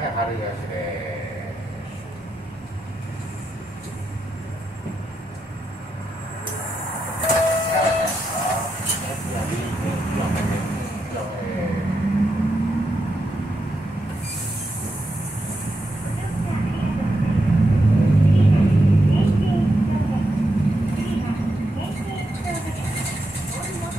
はい、春吉です。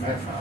That's fine.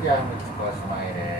じゃあ、息子はしまいです。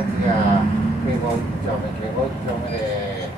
같이가 그리고 저기 그리고 저기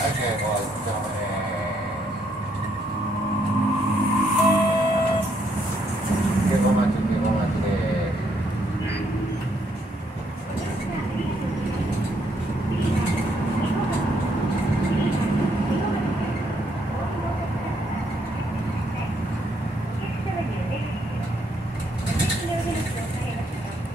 而且我讲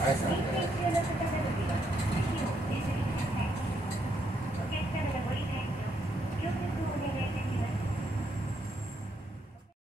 はい。